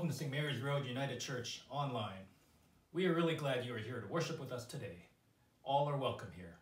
Welcome to St. Mary's Road United Church online. We are really glad you are here to worship with us today. All are welcome here.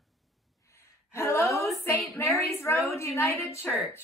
Hello, St. Mary's Road United Church.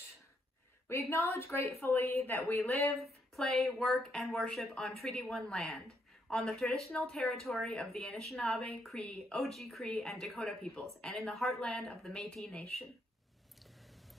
We acknowledge gratefully that we live, play, work, and worship on Treaty 1 land, on the traditional territory of the Anishinaabe, Cree, Oji Cree, and Dakota peoples, and in the heartland of the Métis Nation.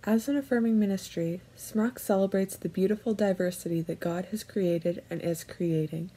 As an affirming ministry, SMRUC celebrates the beautiful diversity that God has created and is creating.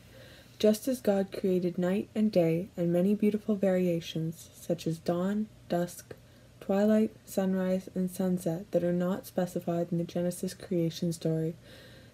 Just as God created night and day and many beautiful variations, such as dawn, dusk, twilight, sunrise, and sunset, that are not specified in the Genesis creation story,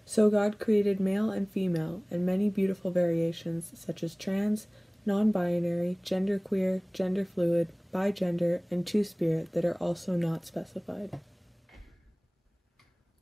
so God created male and female and many beautiful variations, such as trans, non binary, genderqueer, gender fluid, bigender, and two spirit, that are also not specified.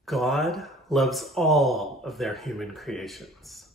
God loves all of their human creations.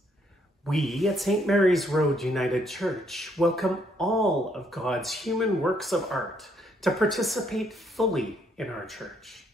We at St. Mary's Road United Church welcome all of God's human works of art to participate fully in our church,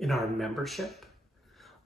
in our membership,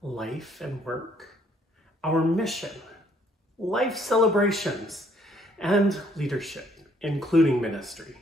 life and work, our mission, life celebrations, and leadership, including ministry.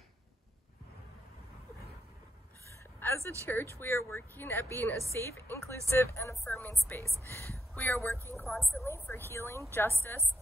As a church, we are working at being a safe, inclusive, and affirming space. We are working constantly for healing, justice,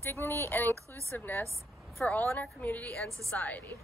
dignity, and inclusiveness for all in our community and society.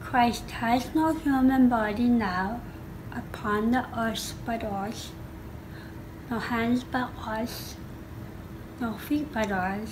Christ has no human body now upon the earth but us, no hands but us, no feet but us,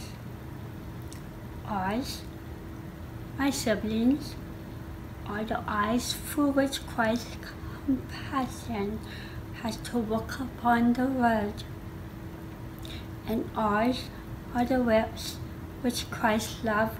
us, my siblings, are the eyes through which Christ's compassion has to look upon the world, and ours are the lips which Christ's love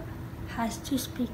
has to speak.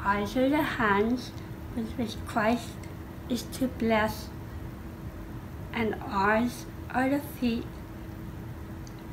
Ours are the hands with which Christ is to bless, and ours are the feet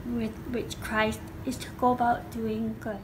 with which Christ is to go about doing good.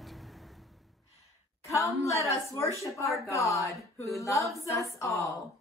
Come, let us worship our God who loves us all.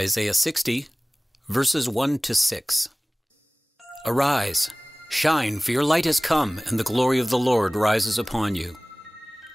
Isaiah 60, verses 1 to 6. Arise, shine, for your light has come, and the glory of the Lord rises upon you.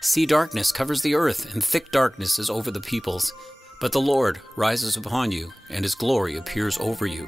See, darkness covers the earth, and thick darkness is over the peoples. But the Lord rises upon you, and his glory appears over you.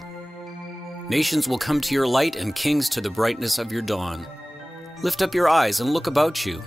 Nations will come to your light, and kings to the brightness of your dawn. Lift up your eyes and look about you.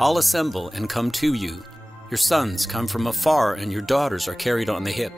All assemble and come to you. Your sons come from afar, and your daughters are carried on the hip.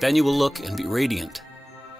Then you will look and be radiant.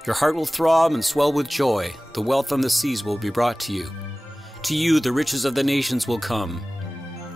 Your heart will throb and swell with joy. The wealth on the seas will be brought to you. To you the riches of the nations will come.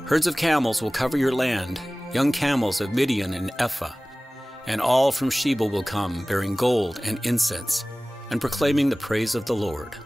Herds of camels will cover your land, young camels of Midian and Ephah. And all from Sheba will come, bearing gold and incense, and proclaiming the praise of the Lord.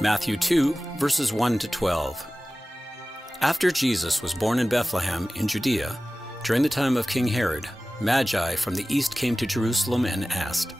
Matthew 2, verses 1 to 12. After Jesus was born in Bethlehem in Judea, during the time of King Herod, Magi from the east came to Jerusalem and asked,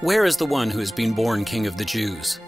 Where is the one who has been born King of the Jews?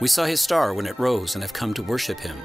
We saw his star when it rose and have come to worship him.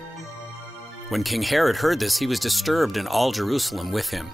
When King Herod heard this, he was disturbed, and all Jerusalem with him.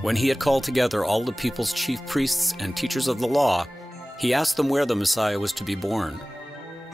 When he had called together all the people's chief priests and teachers of the law, he asked them where the Messiah was to be born.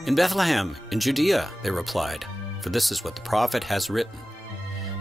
In Bethlehem, in Judea, they replied, for this is what the prophet has written.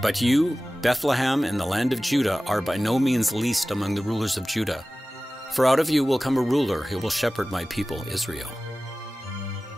But you, Bethlehem, in the land of Judah, are by no means least among the rulers of Judah. For out of you will come a ruler who will shepherd my people Israel.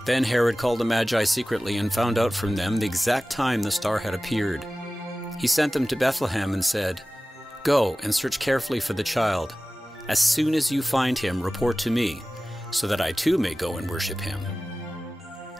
Then Herod called the Magi secretly and found out from them the exact time the star had appeared. He sent them to Bethlehem and said, Go and search carefully for the child. As soon as you find him, report to me, so that I too may go and worship him.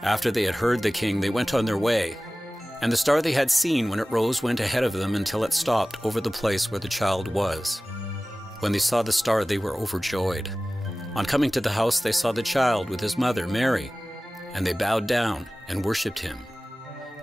After they had heard the king, they went on their way. And the star they had seen when it rose went ahead of them until it stopped over the place where the child was. When they saw the star, they were overjoyed. On coming to the house, they saw the child with his mother, Mary, and they bowed down and worshipped him.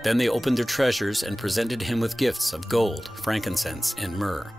Then they opened their treasures and presented him with gifts of gold, frankincense, and myrrh.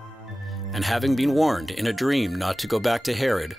And having been warned in a dream not to go back to Herod,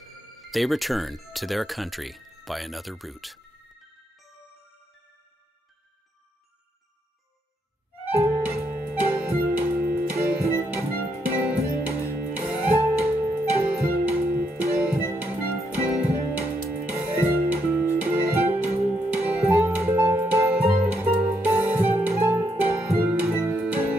they returned to their country by another route.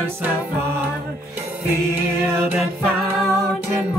Traverse afar. Field and fountain,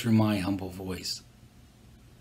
through my humble voice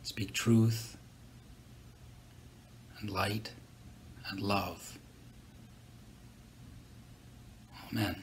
speak truth and light and love. Amen.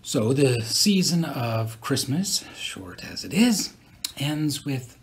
So, the season of Christmas, short as it is, ends with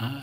uh,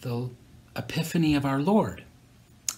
the Epiphany of our Lord.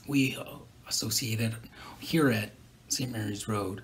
We associate it here at St. Mary's Road.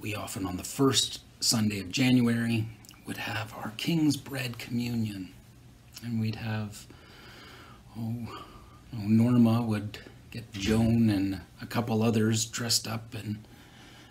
We often, on the first Sunday of January, would have our King's Bread Communion. And we'd have, oh, Norma would get Joan and a couple others dressed up and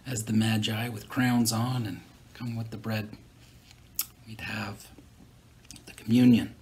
as the Magi with crowns on and come with the bread. We'd have the communion.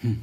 Hmm.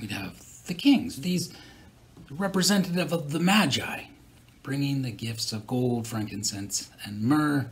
We'd have the kings, these representative of the Magi, bringing the gifts of gold, frankincense, and myrrh.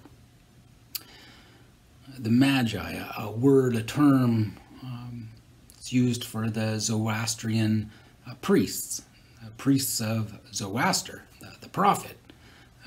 The Magi, a, a word, a term, um, it's used for the Zoroastrian uh, priests, uh, priests of Zoroaster, the, the prophet.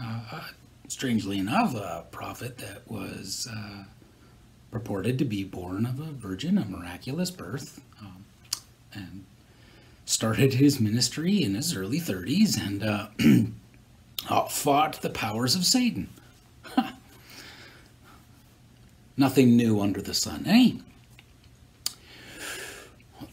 Uh, strangely enough, a prophet that was uh, purported to be born of a virgin, a miraculous birth, um, and started his ministry in his early 30s and uh, uh, fought the powers of Satan. Nothing new under the sun, eh?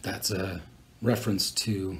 That's a reference to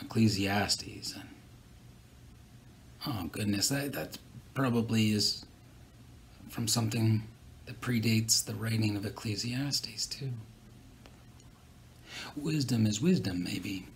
Ecclesiastes. And, oh, goodness, that, that probably is from something that predates the writing of Ecclesiastes, too. Wisdom is wisdom, maybe.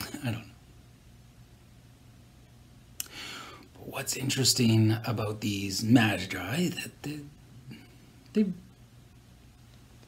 I don't know. But what's interesting about these magi that they, they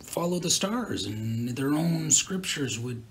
follow the stars, and their own scriptures would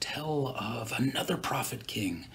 tell of another prophet king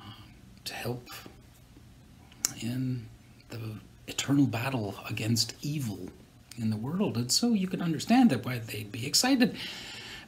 um, to help in the eternal battle against evil in the world. And so you can understand that why they'd be excited.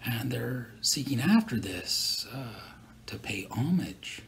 And they're seeking after this uh, to pay homage,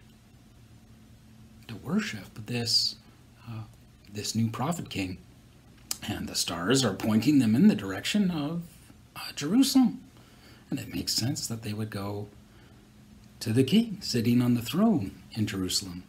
to worship this, uh, this new prophet king. And the stars are pointing them in the direction of uh, Jerusalem. And it makes sense that they would go to the king sitting on the throne in Jerusalem.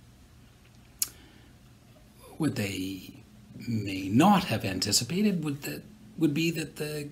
Would they may not have anticipated would that would be that the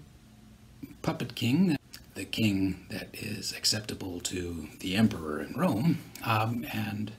puppet king, the king that is acceptable to the emperor in Rome, um, and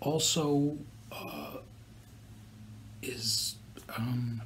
also uh, is um,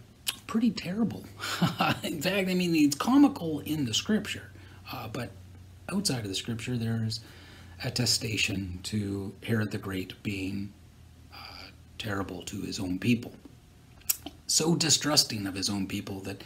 pretty terrible. in fact, I mean, it's comical in the scripture, uh, but outside of the scripture, there's attestation to Herod the Great being uh, terrible to his own people so distrusting of his own people that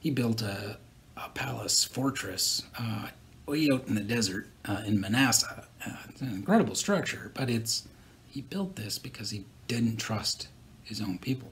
he built a, a palace fortress uh, way out in the desert uh, in Masada. Uh, it's an incredible structure, but it's he built this because he didn't trust his own people.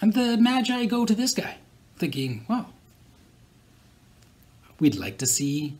and the Magi go to this guy, thinking, well, we'd like to see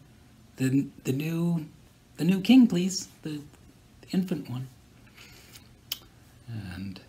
the the new the new king, please, the, the infant one and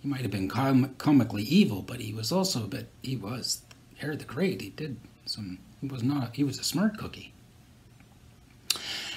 he might have been com- comically evil, but he was also a bit. He was Herod the Great. He did some. He was not. He was a smart cookie.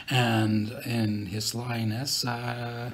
And in his slyness, uh,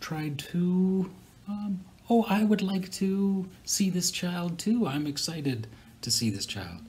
tried to. Um, oh, I would like to see this child too. I'm excited to see this child.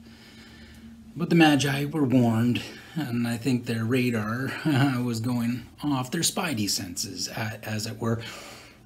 But the Magi were warned, and I think their radar uh, was going off, their spidey senses, as it were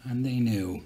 and they knew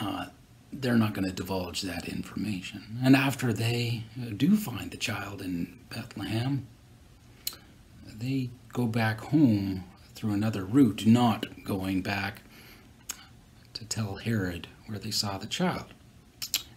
uh, they're not going to divulge that information. And after they uh, do find the child in Bethlehem, they go back home through another route, not going back to tell Herod where they saw the child.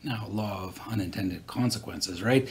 Now, law of unintended consequences, right?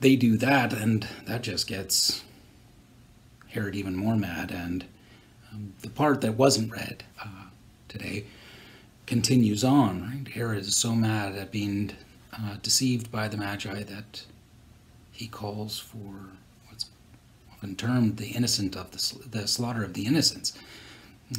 They do that, and that just gets Herod even more mad. And um, the part that wasn't read uh, today continues on. Right? Herod is so mad at being uh, deceived by the Magi that he calls for what's often termed the innocent of the, the slaughter of the innocents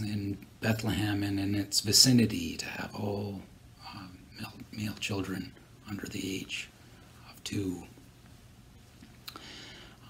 in Bethlehem and in its vicinity to have all uh, male, male children under the age of two.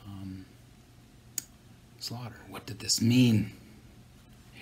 Um, slaughter. What did this mean?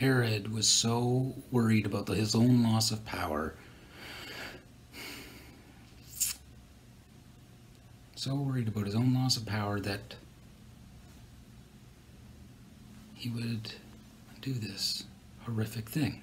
Herod was so worried about his own loss of power, so worried about his own loss of power that he would do this horrific thing.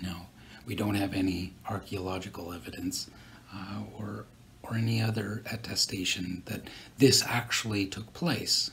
Now, we don't have any archaeological evidence uh, or or any other attestation that this actually took place.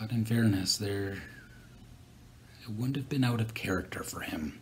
But in fairness, there it wouldn't have been out of character for him.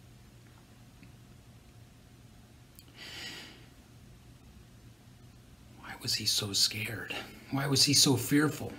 Why was he so scared? Why was he so fearful?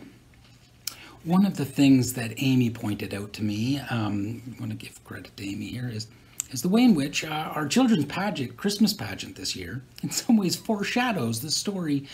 One of the things that Amy pointed out to me, um, I want to give credit to Amy here, is is the way in which uh, our children's pageant, Christmas pageant this year, in some ways foreshadows the story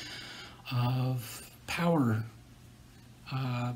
of power uh,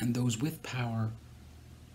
and those with power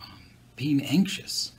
um, being anxious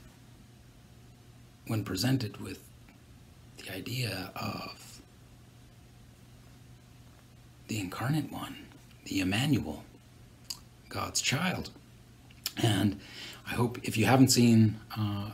when presented with the idea of the incarnate one, the Emmanuel, God's child. And I hope if you haven't seen uh,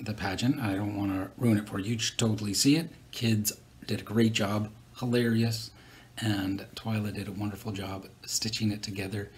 the pageant. I don't want to ruin it for you. You should totally see it. Kids did a great job, hilarious, and Twyla did a wonderful job stitching it together.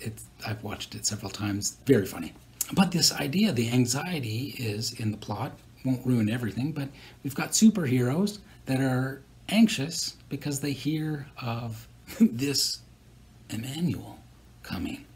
It's, I've watched it several times. Very funny. But this idea, the anxiety is in the plot. Won't ruin everything, but we've got superheroes that are anxious because they hear of this Emmanuel coming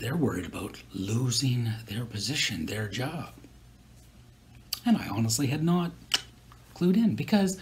they're worried about losing their position, their job. And I honestly had not clued in because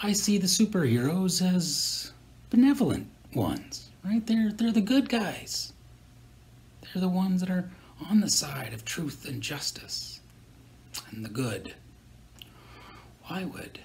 I see the superheroes as benevolent ones, right? They're, they're the good guys. They're the ones that are on the side of truth and justice and the good. Why would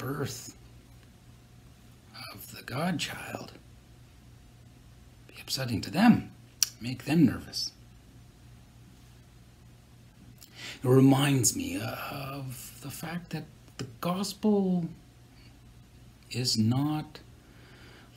birth of the Godchild be upsetting to them, make them nervous. It reminds me of the fact that the gospel is not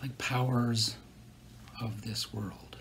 like powers of this world.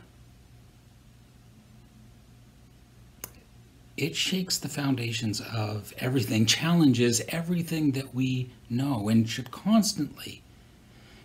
It shakes the foundations of everything, challenges everything that we know, and should constantly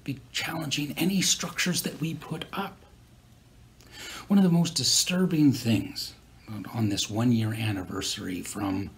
be challenging any structures that we put up. One of the most disturbing things on this one year anniversary from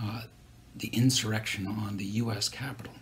uh, the insurrection on the U.S. Capitol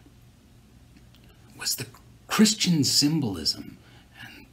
was the Christian symbolism and,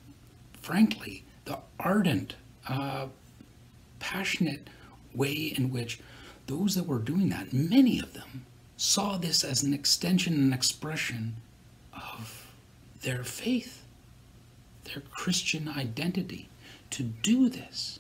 frankly, the ardent, uh, passionate way in which those that were doing that, many of them, saw this as an extension and expression of their faith, their Christian identity to do this.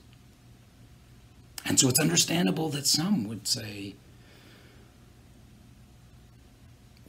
And so it's understandable that some would say,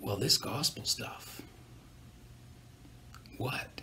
well, this gospel stuff, what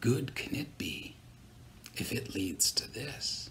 good can it be if it leads to this?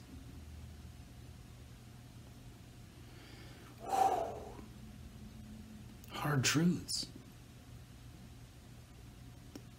Hard truths.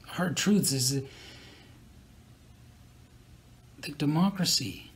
Hard truths is that democracy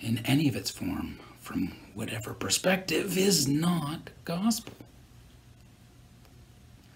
in any of its form, from whatever perspective, is not gospel.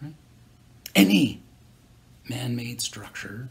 Right? Any man made structure,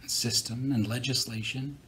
and system, and legislation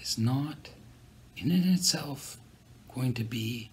is not in and itself going to be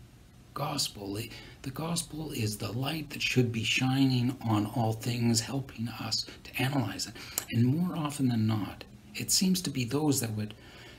gospel. The gospel is the light that should be shining on all things, helping us to analyze it. And more often than not, it seems to be those that would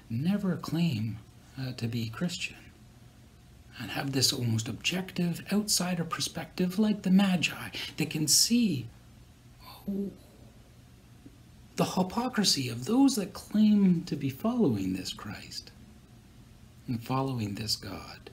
never claim uh, to be Christian and have this almost objective outsider perspective like the Magi. That can see oh, the hypocrisy of those that claim to be following this Christ and following this God.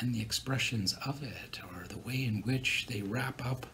And the expressions of it or the way in which they wrap up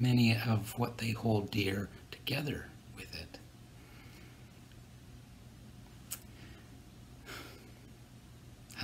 many of what they hold dear together with it.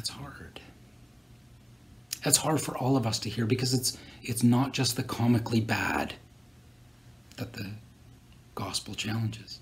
That's hard. That's hard for all of us to hear because it's it's not just the comically bad that the gospel challenges.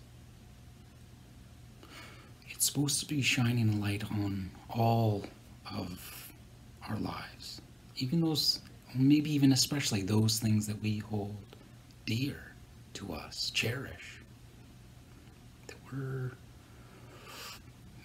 It's supposed to be shining a light on all of our lives, even those, maybe even especially those things that we hold dear to us, cherish. That we're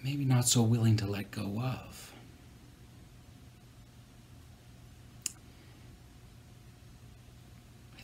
maybe not so willing to let go of.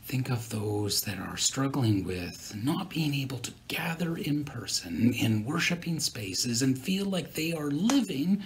I think of those that are struggling with not being able to gather in person in worshiping spaces and feel like they are living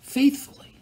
faithfully.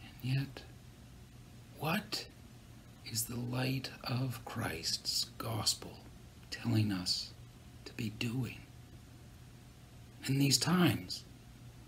And yet, what is the light of Christ's gospel telling us to be doing in these times?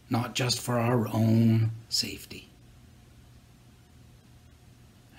Not just for our own safety,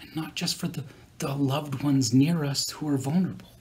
and not just for the, the loved ones near us who are vulnerable,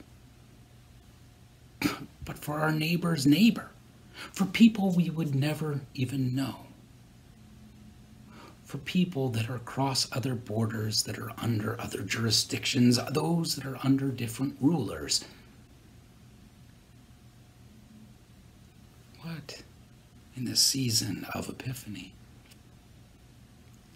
but for our neighbor's neighbor, for people we would never even know for people that are across other borders, that are under other jurisdictions, those that are under different rulers. What in this season of Epiphany?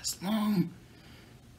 As long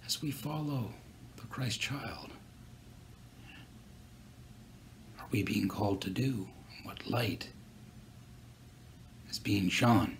as we follow the Christ child, are we being called to do? What light is being shone?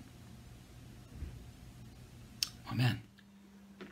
Amen.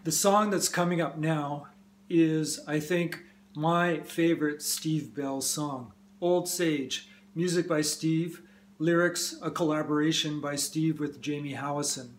The song that's coming up now is, I think, my favorite Steve Bell song, Old Sage. Music by Steve, lyrics a collaboration by Steve with Jamie Howison.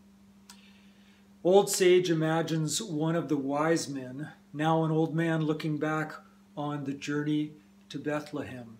Old Sage imagines one of the wise men, now an old man looking back on the journey to Bethlehem.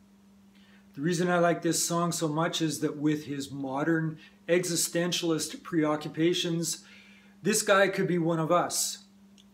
The reason I like this song so much is that with his modern existentialist preoccupations, this guy could be one of us,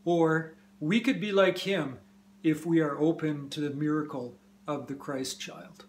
or we could be like him if we are open to the miracle of the Christ child.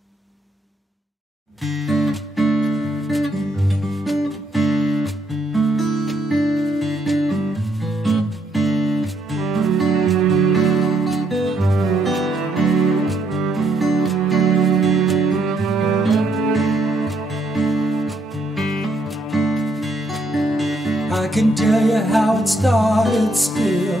Tell you how it started still.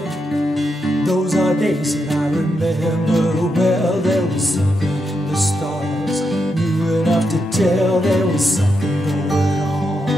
Those are days that I remember well. There was something in the stars, knew enough to tell there was something going on.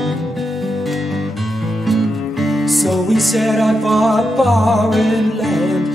So we set out for a foreign land,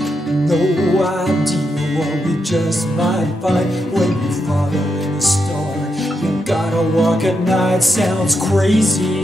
no idea what we just might find when you follow in the star. You gotta walk at night, sounds crazy,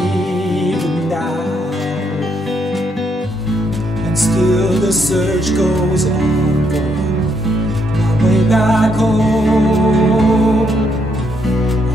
but now still the search goes on for my way back home.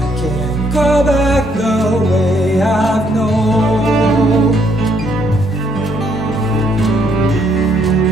I can't go back the way I've known.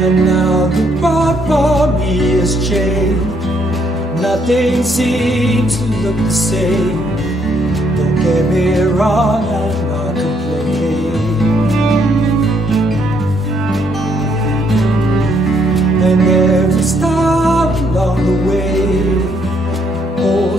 And now the road for me has changed. Nothing seems to look the same. Don't get me wrong,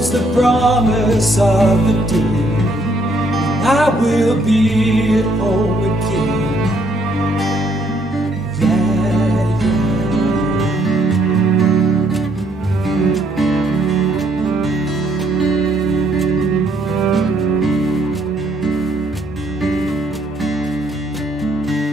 holds the promise of the day I will be at home again. Yeah, yeah.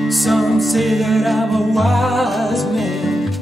Some say that I'm a wise man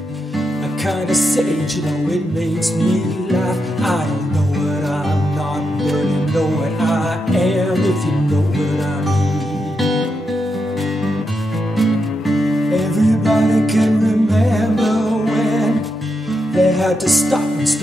a kind of sage, you know, it makes me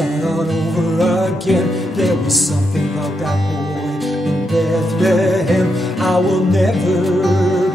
start all over again. There was something about that boy in Bethlehem. I will never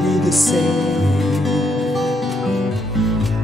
be the same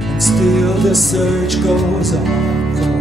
And still the search goes on for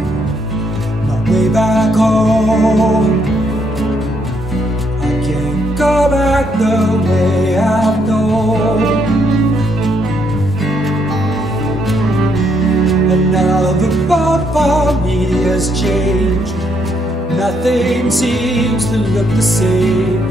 my way back home. I can't go back the way I've known. And now the road for me has changed. Nothing seems to look the same.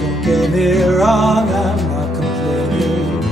Don't get me wrong, I'm not complaining.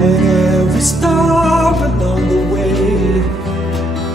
And every stop along the way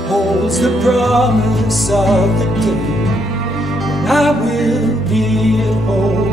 holds the promise of the day when I will be home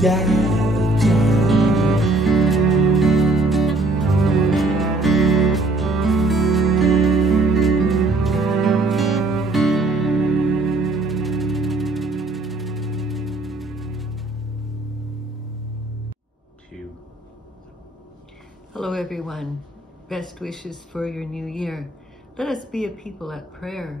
Best wishes for your new year. Let us be a people at prayer.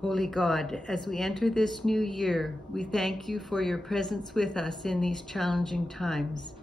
Holy God, as we enter this new year, we thank you for your presence with us in these challenging times.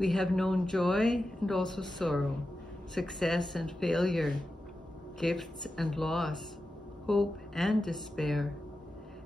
We have known joy and also sorrow, success and failure, gifts and loss, hope and despair.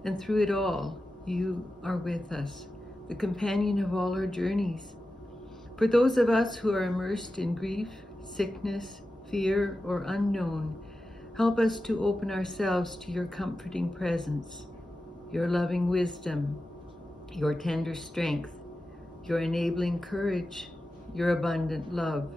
And through it all, you are with us, the companion of all our journeys. For those of us who are immersed in grief, sickness, fear, or unknown, help us to open ourselves to your comforting presence, your loving wisdom, your tender strength, your enabling courage, your abundant love.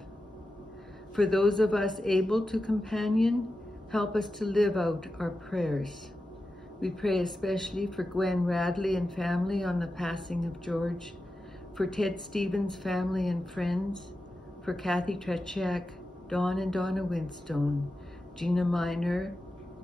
For those of us able to companion, help us to live out our prayers. We pray especially for Gwen Radley and family on the passing of George, for Ted Stevens' family and friends, for Kathy Trechak, Dawn and Donna Winstone, Gina Miner,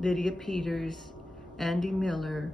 Lydia Peters, Andy Miller,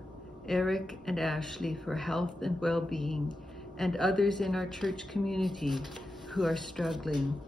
Eric and Ashley for health and well-being, and others in our church community who are struggling.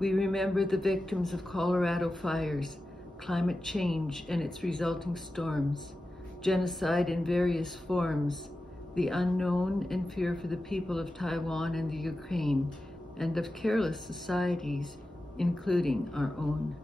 We remember the victims of Colorado fires, climate change and its resulting storms, genocide in various forms, the unknown and fear for the people of Taiwan and the Ukraine, and of careless societies, including our own.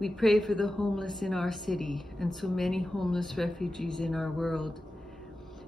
We pray for the homeless in our city and so many homeless refugees in our world.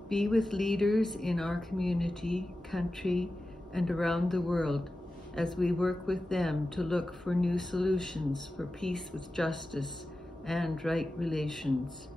Be with leaders in our community, country, and around the world as we work with them to look for new solutions for peace with justice and right relations.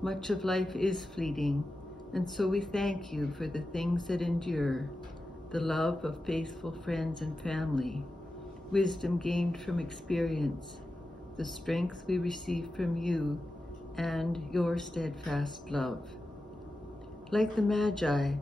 Much of life is fleeting, and so we thank you for the things that endure, the love of faithful friends and family, wisdom gained from experience, the strength we receive from you, and your steadfast love. Like the Magi,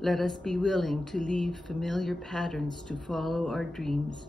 let us be willing to leave familiar patterns to follow our dreams.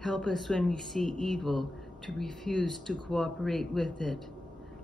Help us when we see evil to refuse to cooperate with it.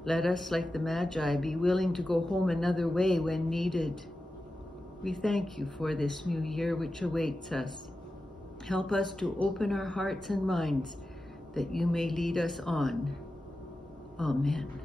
Let us, like the Magi, be willing to go home another way when needed. We thank you for this new year which awaits us. Help us to open our hearts and minds that you may lead us on. Amen.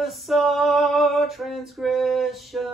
Us our transgressions.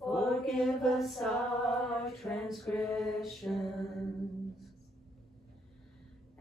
Forgive us our transgressions.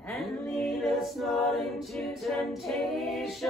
And lead us not into temptation,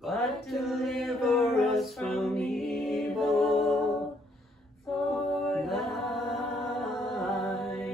but deliver us from evil. For thine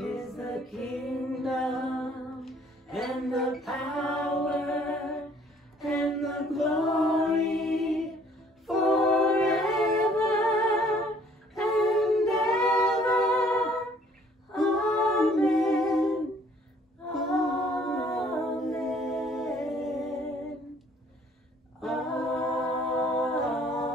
is the kingdom and the power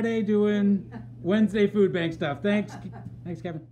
Friday doing Wednesday food bank stuff. Thanks, thanks, Kevin.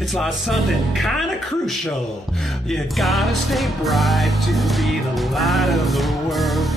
It's like something kind of crucial. You gotta stay bright to be the light of the world.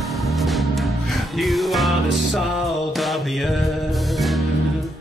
You are the salt of the earth.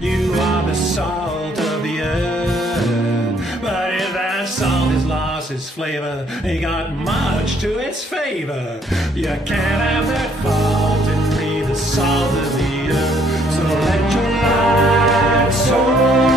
You are the salt of the earth. But if that salt is lost its flavor, ain't got much to its favor. You can't have that fault and be the salt of the earth. So let your light soar.